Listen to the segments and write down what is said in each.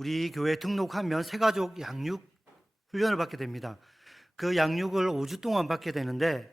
우리 교회 등록하면 새가족 양육 훈련을 받게 됩니다. 그 양육을 5주 동안 받게 되는데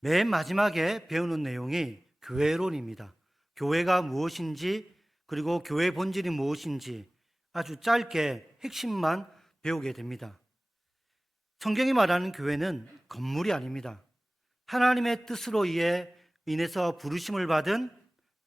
맨 마지막에 배우는 내용이 교회론입니다. 교회가 무엇인지 그리고 교회 본질이 무엇인지 아주 짧게 핵심만 배우게 됩니다. 성경이 말하는 교회는 건물이 아닙니다. 하나님의 뜻으로 인해 인해서 부르심을 받은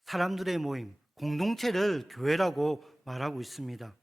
사람들의 모임, 공동체를 교회라고 말하고 있습니다.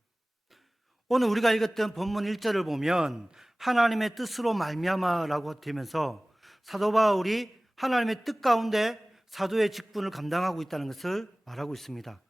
오늘 우리가 읽었던 본문 1절을 보면 하나님의 뜻으로 말미암아라고 되면서 사도 바울이 하나님의 뜻 가운데 사도의 직분을 감당하고 있다는 것을 말하고 있습니다.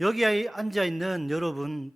여기에 앉아 있는 여러분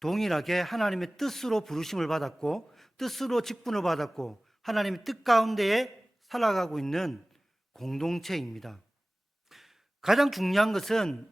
동일하게 하나님의 뜻으로 부르심을 받았고 뜻으로 직분을 받았고 하나님의 뜻 가운데에 살아가고 있는 공동체입니다. 가장 중요한 것은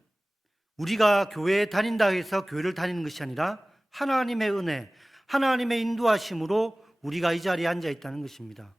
우리가 교회에 다닌다 해서 교회를 다니는 것이 아니라 하나님의 은혜, 하나님의 인도하심으로 우리가 이 자리에 앉아 있다는 것입니다.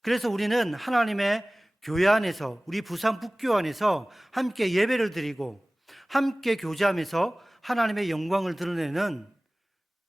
그래서 우리는 하나님의 교회 안에서 우리 부산 북교 안에서 함께 예배를 드리고 함께 교제하면서 하나님의 영광을 드러내는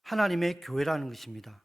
하나님의 교회라는 것입니다.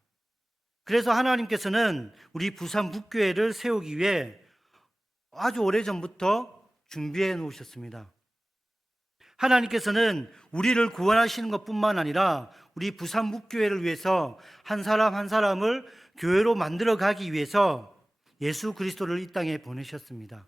그래서 하나님께서는 우리 부산 북교회를 세우기 위해 아주 오래 전부터 준비해 놓으셨습니다. 하나님께서는 우리를 구원하시는 것뿐만 아니라 우리 부산 북교회를 위해서 한 사람 한 사람을 교회로 만들어 가기 위해서 예수 그리스도를 이 땅에 보내셨습니다.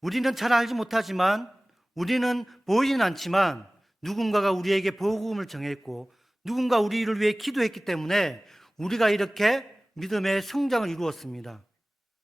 우리는 잘 알지 못하지만 우리는 보이진 않지만 누군가가 우리에게 복음을 정했고 누군가 우리를 위해 기도했기 때문에 우리가 이렇게 믿음의 성장을 이루었습니다.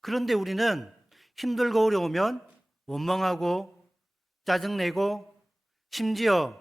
그런데 우리는 힘들고 어려우면 원망하고 짜증내고 심지어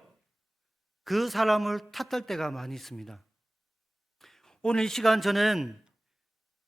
그 사람을 탓할 때가 많이 있습니다. 오늘 이 시간 저는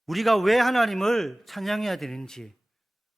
우리가 왜 하나님을 찬양해야 되는지,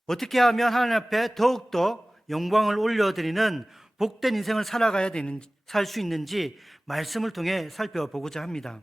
어떻게 하면 하나님 앞에 더욱더 영광을 올려드리는 복된 인생을 살아가야 되는지, 살 수 있는지 말씀을 통해 살펴보고자 합니다.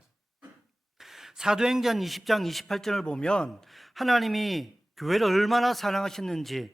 사도행전 20장 28절을 보면 하나님이 교회를 얼마나 사랑하셨는지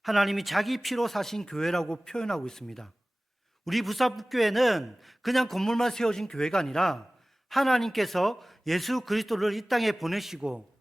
하나님이 자기 피로 사신 교회라고 표현하고 있습니다. 우리 부사북교회는 그냥 건물만 세워진 교회가 아니라 하나님께서 예수 그리스도를 이 땅에 보내시고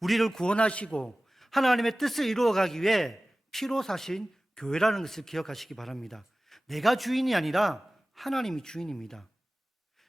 우리를 구원하시고 하나님의 뜻을 이루어가기 위해 피로 사신 교회라는 것을 기억하시기 바랍니다. 내가 주인이 아니라 하나님이 주인입니다.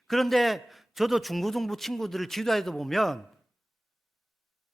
그런데 저도 중고등부 친구들을 지도해도 보면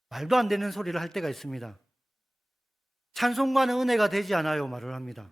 말도 안 되는 소리를 할 때가 있습니다. 찬송과는 은혜가 되지 않아요 말을 합니다.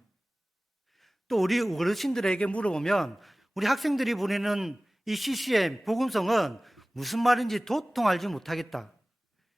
또 우리 어르신들에게 물어보면 우리 학생들이 보내는 이 CCM 복음성은 무슨 말인지 도통 알지 못하겠다.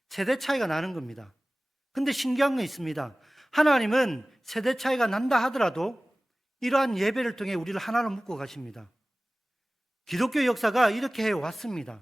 세대 차이가 나는 겁니다. 근데 신기한 건 있습니다. 하나님은 세대 차이가 난다 하더라도 이러한 예배를 통해 우리를 하나로 묶어 가십니다. 기독교 역사가 이렇게 해 왔습니다.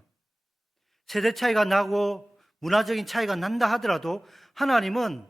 세대 차이가 나고 문화적인 차이가 난다 하더라도 하나님은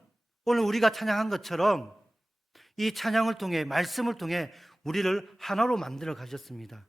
오늘 우리가 찬양한 것처럼 이 찬양을 통해 말씀을 통해 우리를 하나로 만들어 가셨습니다.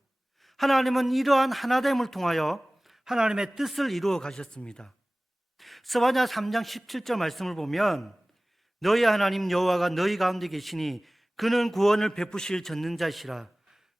하나님은 이러한 하나됨을 통하여 하나님의 뜻을 이루어 가셨습니다. 스바냐 3장 17절 말씀을 보면 너희 하나님 여호와가 너희 가운데 계시니 그는 구원을 베푸실 전능자시라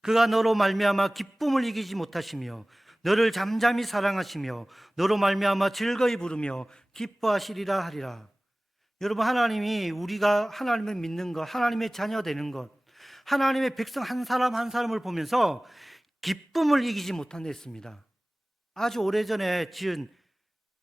그가 너로 말미암아 기쁨을 이기지 못하시며 너를 잠잠히 사랑하시며 너로 말미암아 즐거이 부르며 기뻐하시리라 하리라 여러분 하나님이 우리가 하나님을 믿는 것, 하나님의 자녀 되는 것, 하나님의 백성 한 사람 한 사람을 보면서 기쁨을 이기지 못한다 했습니다. 아주 오래전에 지은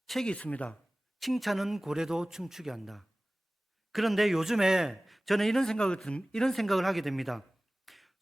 책이 있습니다. 칭찬은 고래도 춤추게 한다. 그런데 요즘에 저는 이런 생각을 이런 생각을 하게 됩니다.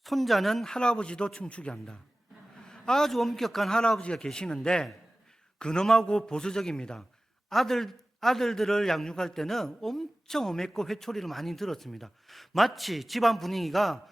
손자는 할아버지도 춤추게 한다. 아주 엄격한 할아버지가 계시는데 근엄하고 보수적입니다. 아들 아들들을 양육할 때는 엄청 엄했고 회초리를 많이 들었습니다. 마치 집안 분위기가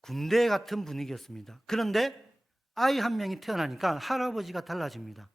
군대 같은 분위기였습니다. 그런데 아이 한 명이 태어나니까 할아버지가 달라집니다.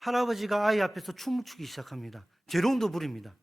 할아버지가 아이 앞에서 춤을 추기 시작합니다. 재롱도 부립니다.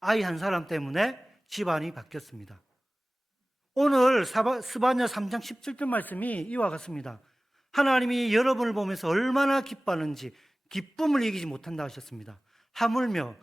아이 한 사람 때문에 집안이 바뀌었습니다. 오늘 스바냐 3장 17절 말씀이 이와 같습니다. 하나님이 여러분을 보면서 얼마나 기뻐하는지 기쁨을 이기지 못한다 하셨습니다. 하물며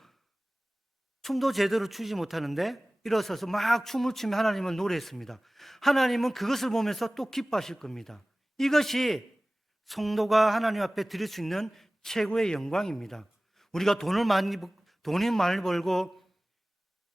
춤도 제대로 추지 못하는데 일어서서 막 춤을 추며 하나님을 노래했습니다. 하나님은 그것을 보면서 또 기뻐하실 겁니다. 이것이 성도가 하나님 앞에 드릴 수 있는 최고의 영광입니다. 우리가 돈을 많이 돈이 많이 벌고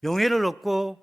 명예를 얻고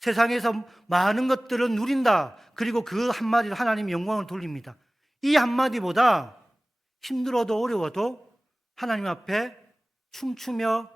세상에서 많은 것들을 누린다. 그리고 그 한마디로 하나님 영광을 돌립니다. 이 한마디보다 힘들어도 어려워도 하나님 앞에 춤추며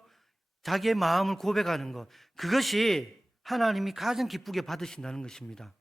자기의 마음을 고백하는 것. 그것이 하나님이 가장 기쁘게 받으신다는 것입니다.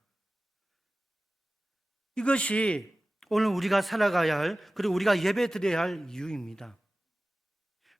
이것이 오늘 우리가 살아가야 할, 그리고 우리가 예배 드려야 할 이유입니다.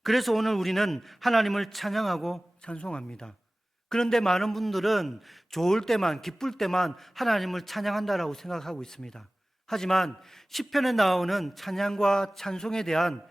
그래서 오늘 우리는 하나님을 찬양하고 찬송합니다. 그런데 많은 분들은 좋을 때만, 기쁠 때만 하나님을 찬양한다라고 생각하고 있습니다. 하지만 시편에 나오는 찬양과 찬송에 대한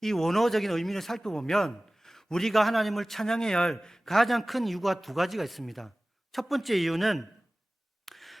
이 원어적인 의미를 살펴보면 우리가 하나님을 찬양해야 할 가장 큰 이유가 두 가지가 있습니다. 첫 번째 이유는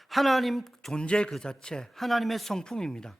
하나님 존재 그 자체, 하나님의 성품입니다.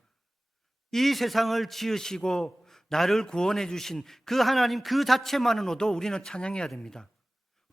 이 세상을 지으시고 나를 구원해 주신 그 하나님 그 자체만으로도 우리는 찬양해야 됩니다.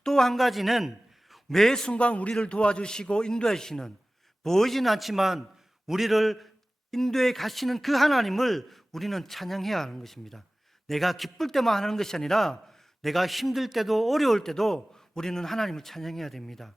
또 한 가지는 매 순간 우리를 도와주시고 인도하시는 보이진 않지만 우리를 인도해 가시는 그 하나님을 우리는 찬양해야 하는 것입니다. 내가 기쁠 때만 하는 것이 아니라 내가 힘들 때도 어려울 때도 우리는 하나님을 찬양해야 됩니다.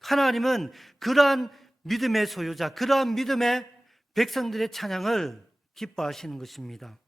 하나님은 그러한 믿음의 소유자, 그러한 믿음의 백성들의 찬양을 기뻐하시는 것입니다.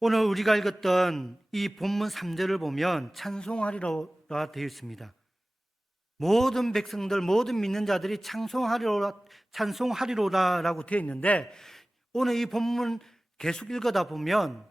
오늘 우리가 읽었던 이 본문 3절을 보면 찬송하리라 되어 있습니다. 모든 백성들, 모든 믿는 자들이 찬송하리로라, 찬송하리로라라고 되어 있는데 오늘 이 본문 계속 읽어다 보면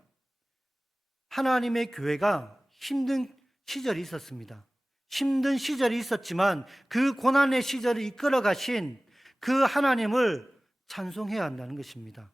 하나님의 교회가 힘든 시절이 있었습니다. 힘든 시절이 있었지만 그 고난의 시절을 이끌어 가신 그 하나님을 찬송해야 한다는 것입니다.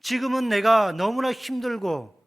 지금은 내가 너무나 힘들고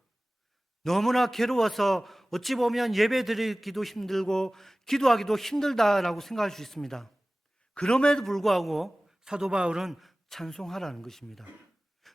너무나 괴로워서 어찌 보면 예배 드리기도 힘들고 기도하기도 힘들다라고 생각할 수 있습니다. 그럼에도 불구하고 사도 바울은 찬송하라는 것입니다.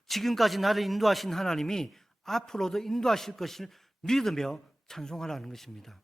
지금까지 나를 인도하신 하나님이 앞으로도 인도하실 것을 믿으며 찬송하라는 것입니다.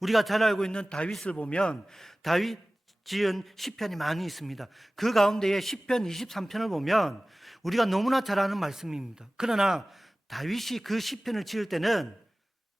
우리가 잘 알고 있는 다윗을 보면 다윗 지은 시편이 많이 있습니다. 그 가운데에 시편 23편을 보면 우리가 너무나 잘 아는 말씀입니다. 그러나 다윗이 그 시편을 지을 때는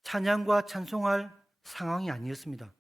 찬양과 찬송할 상황이 아니었습니다.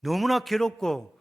너무나 괴롭고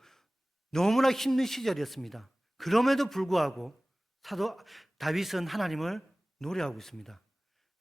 너무나 힘든 시절이었습니다. 그럼에도 불구하고 사도 다윗은 하나님을 노래하고 있습니다.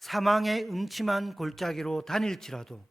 사망의 음침한 골짜기로 다닐지라도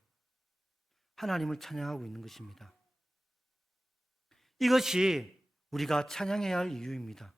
하나님을 찬양하고 있는 것입니다. 이것이 우리가 찬양해야 할 이유입니다.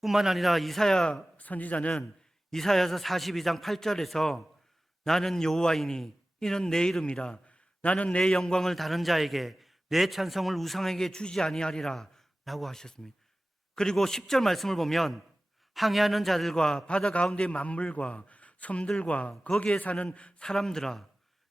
뿐만 아니라 이사야 선지자는 이사야서 42장 8절에서 나는 여호와이니 이는 내 이름이라 나는 내 영광을 다른 자에게 내 찬성을 우상에게 주지 아니하리라 라고 하셨습니다. 그리고 10절 말씀을 보면 항해하는 자들과 바다 가운데 만물과 섬들과 거기에 사는 사람들아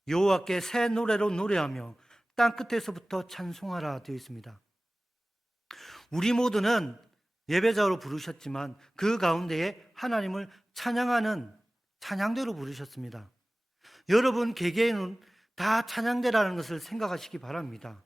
여호와께 새 노래로 노래하며 땅 끝에서부터 찬송하라 되어 있습니다. 우리 모두는 예배자로 부르셨지만 그 가운데에 하나님을 찬양하는 찬양대로 부르셨습니다. 여러분 개개인은 다 찬양대라는 것을 생각하시기 바랍니다.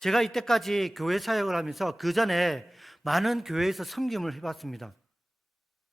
제가 이때까지 교회 사역을 하면서 그 전에 많은 교회에서 섬김을 해봤습니다.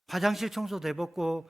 화장실 청소도 해봤고,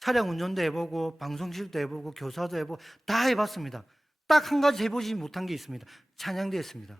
차량 운전도 해보고, 방송실도 해보고, 교사도 해보고, 다 해봤습니다. 딱 한 가지 해보지 못한 게 있습니다. 찬양대였습니다.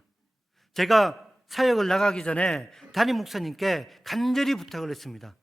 제가 사역을 나가기 전에 담임 목사님께 간절히 부탁을 했습니다.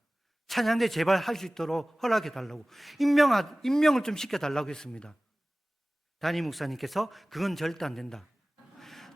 찬양대 제발 할 수 있도록 허락해 달라고 임명 임명을 좀 시켜 달라고 했습니다. 담임 목사님께서 그건 절대 안 된다.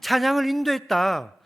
찬양을 인도했다.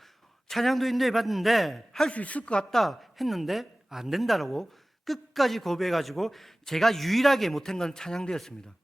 찬양도 인도해 봤는데 할 수 있을 것 같다 했는데 안 된다라고 끝까지 고백해 가지고 제가 유일하게 못한 건 찬양대였습니다.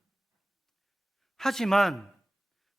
하지만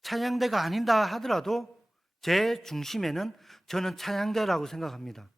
찬양대가 아닌다 하더라도 제 중심에는 저는 찬양대라고 생각합니다.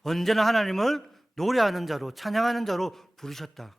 언제나 하나님을 노래하는 자로 찬양하는 자로 부르셨다.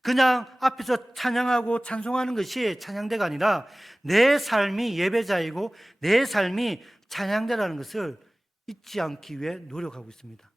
그냥 앞에서 찬양하고 찬송하는 것이 찬양대가 아니라 내 삶이 예배자이고 내 삶이 찬양대라는 것을 잊지 않기 위해 노력하고 있습니다.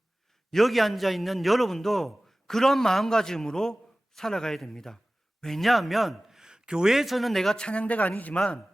여기 앉아 있는 여러분도 그런 마음가짐으로 살아가야 됩니다. 왜냐하면 교회에서는 내가 찬양대가 아니지만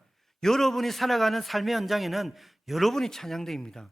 여러분이 살아가는 삶의 현장에는 여러분이 찬양대입니다.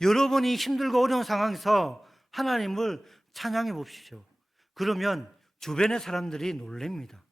여러분이 힘들고 어려운 상황에서 하나님을 찬양해 보십시오. 그러면 주변의 사람들이 놀랍니다.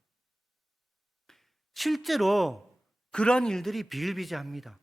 실제로 그러한 일들이 비일비재합니다.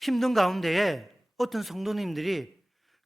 힘든 가운데에 어떤 성도님들이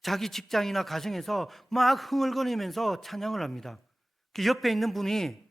자기 직장이나 가정에서 막 흥얼거리면서 찬양을 합니다. 그 옆에 있는 분이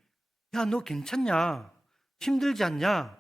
야, 너 괜찮냐? 힘들지 않냐?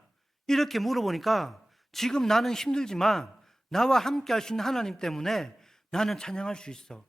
이렇게 물어보니까 지금 나는 힘들지만 나와 함께 있는 하나님 때문에 나는 찬양할 수 있어.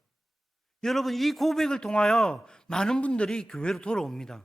여러분, 이 고백을 통하여 많은 분들이 교회로 돌아옵니다.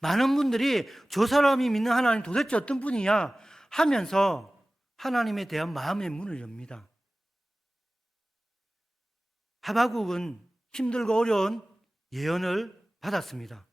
많은 분들이 저 사람이 믿는 하나님 도대체 어떤 분이냐 하면서 하나님에 대한 마음의 문을 엽니다. 하바국은 힘들고 어려운 예언을 받았습니다.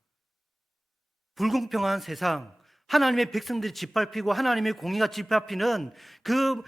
불공평한 세상, 하나님의 백성들이 짓밟히고 하나님의 공의가 짓밟히는 그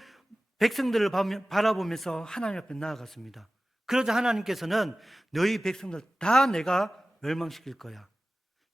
백성들을 바라보면서 하나님 앞에 나아갔습니다. 그러자 하나님께서는 너희 백성들 다 내가 멸망시킬 거야.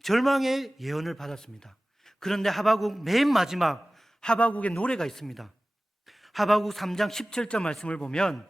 절망의 예언을 받았습니다. 그런데 하바국 맨 마지막 하바국의 노래가 있습니다. 하바국 3장 17절 말씀을 보면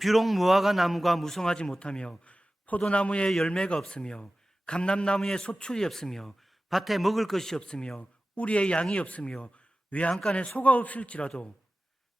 비록 무화과 나무가 무성하지 못하며 포도나무에 열매가 없으며 감람나무에 소출이 없으며 밭에 먹을 것이 없으며 우리의 양이 없으며 외양간에 소가 없을지라도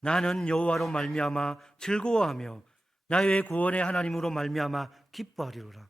나는 여호와로 말미암아 즐거워하며 나의 구원의 하나님으로 말미암아 기뻐하리로라.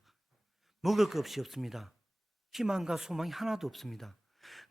먹을 것 없이 없습니다. 희망과 소망이 하나도 없습니다.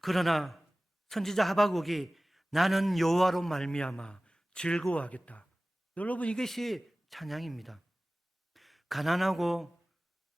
그러나 선지자 하바국이 나는 여호와로 말미암아 즐거워하겠다. 여러분 이것이 찬양입니다. 가난하고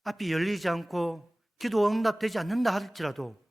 앞이 열리지 않고 기도 응답되지 않는다 할지라도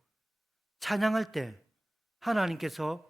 찬양할 때 하나님께서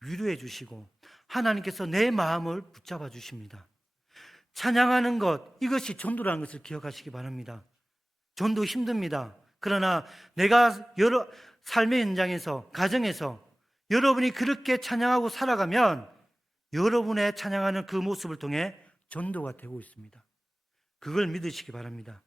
위로해 주시고 하나님께서 내 마음을 붙잡아 주십니다. 찬양하는 것 이것이 전도라는 것을 기억하시기 바랍니다. 전도 힘듭니다. 그러나 내가 여러 삶의 현장에서 가정에서 여러분이 그렇게 찬양하고 살아가면 여러분의 찬양하는 그 모습을 통해 전도가 되고 있습니다. 그걸 믿으시기 바랍니다.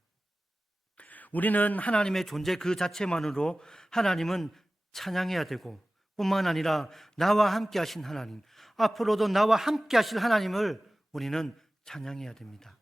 우리는 하나님의 존재 그 자체만으로 하나님은 찬양해야 되고 뿐만 아니라 나와 함께 하신 하나님, 앞으로도 나와 함께 하실 하나님을 우리는 찬양해야 됩니다.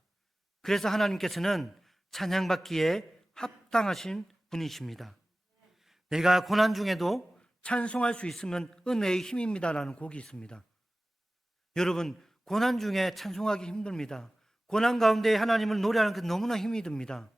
그래서 하나님께서는 찬양받기에 합당하신 분이십니다. 내가 고난 중에도 찬송할 수 있으면 은혜의 힘입니다라는 곡이 있습니다. 여러분, 고난 중에 찬송하기 힘듭니다. 고난 가운데 하나님을 노래하는 게 너무나 힘이 듭니다.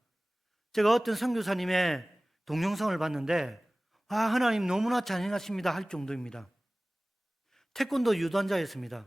제가 어떤 선교사님의 동영상을 봤는데 아 하나님 너무나 잔인하십니다 할 정도입니다. 태권도 유단자였습니다.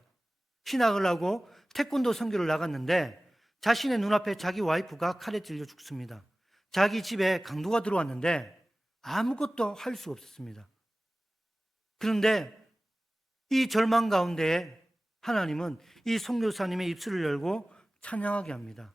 신학을 하고 태권도 선교를 나갔는데 자신의 눈앞에 자기 와이프가 칼에 찔려 죽습니다. 자기 집에 강도가 들어왔는데 아무것도 할 수 없었습니다. 그런데 이 절망 가운데 하나님은 이 송교사님의 입술을 열고 찬양하게 합니다.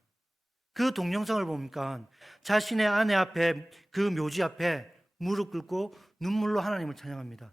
그 동영상을 보니까 자신의 아내 앞에 그 묘지 앞에 무릎 꿇고 눈물로 하나님을 찬양합니다.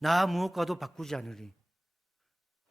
나 무엇과도 바꾸지 않으리.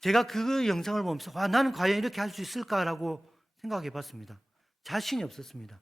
제가 그 영상을 보면서 와, 나는 과연 이렇게 할 수 있을까라고 생각해 봤습니다. 자신이 없었습니다.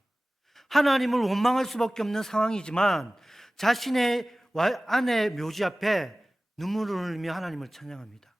하나님을 원망할 수밖에 없는 상황이지만 자신의 아내 묘지 앞에 눈물을 흘리며 하나님을 찬양합니다.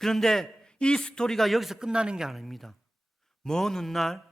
그런데 이 스토리가 여기서 끝나는 게 아닙니다. 먼 훗날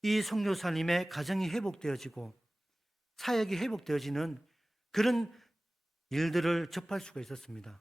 이 성교사님의 가정이 회복되어지고 사역이 회복되어지는 그런 일들을 접할 수가 있었습니다.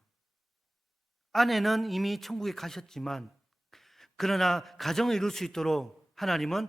아내는 이미 천국에 가셨지만 그러나 가정을 이룰 수 있도록 하나님은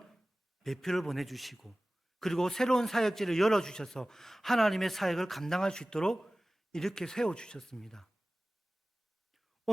배표를 보내주시고 그리고 새로운 사역지를 열어주셔서 하나님의 사역을 감당할 수 있도록 이렇게 세워주셨습니다.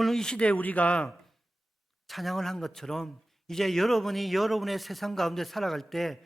오늘 이 시대에 우리가 찬양을 한 것처럼 이제 여러분이 여러분의 세상 가운데 살아갈 때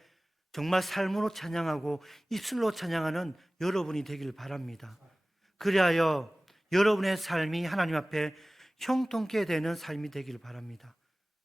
정말 삶으로 찬양하고 입술로 찬양하는 여러분이 되길 바랍니다. 그리하여 여러분의 삶이 하나님 앞에 형통케 되는 삶이 되길 바랍니다.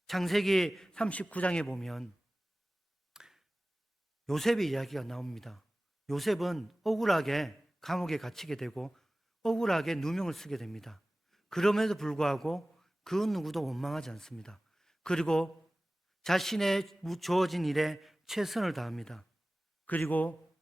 창세기 39장에 보면 요셉의 이야기가 나옵니다. 요셉은 억울하게 감옥에 갇히게 되고 억울하게 누명을 쓰게 됩니다. 그럼에도 불구하고 그 누구도 원망하지 않습니다. 그리고 자신의 주어진 일에 최선을 다합니다. 그리고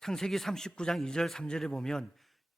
창세기 39장 2절 3절에 보면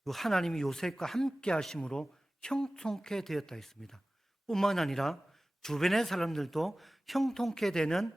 하나님이 요셉과 함께 하심으로 형통케 되었다 했습니다. 뿐만 아니라 주변의 사람들도 형통케 되는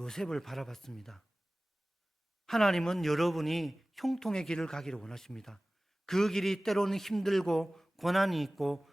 요셉을 바라봤습니다. 하나님은 여러분이 형통의 길을 가기를 원하십니다. 그 길이 때로는 힘들고 고난이 있고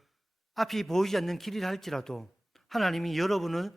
앞이 보이지 않는 길이라 할지라도 하나님이 여러분을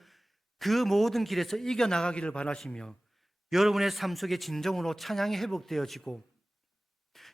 그 모든 길에서 이겨나가기를 바라시며 여러분의 삶 속에 진정으로 찬양이 회복되어지고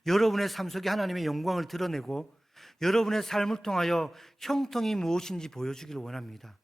여러분의 삶 속에 하나님의 영광을 드러내고 여러분의 삶을 통하여 형통이 무엇인지 보여주기를 원합니다.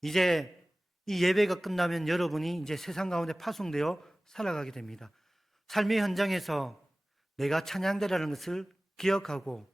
이제 이 예배가 끝나면 여러분이 이제 세상 가운데 파송되어 살아가게 됩니다. 삶의 현장에서 내가 찬양대라는 것을 기억하고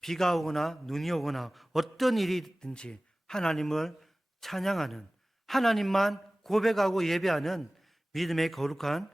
비가 오거나 눈이 오거나 어떤 일이든지 하나님을 찬양하는 하나님만 고백하고 예배하는 믿음의 거룩한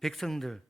백성들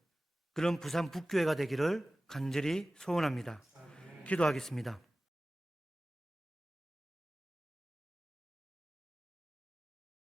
그런 부산 북교회가 되기를 간절히 소원합니다. 기도하겠습니다.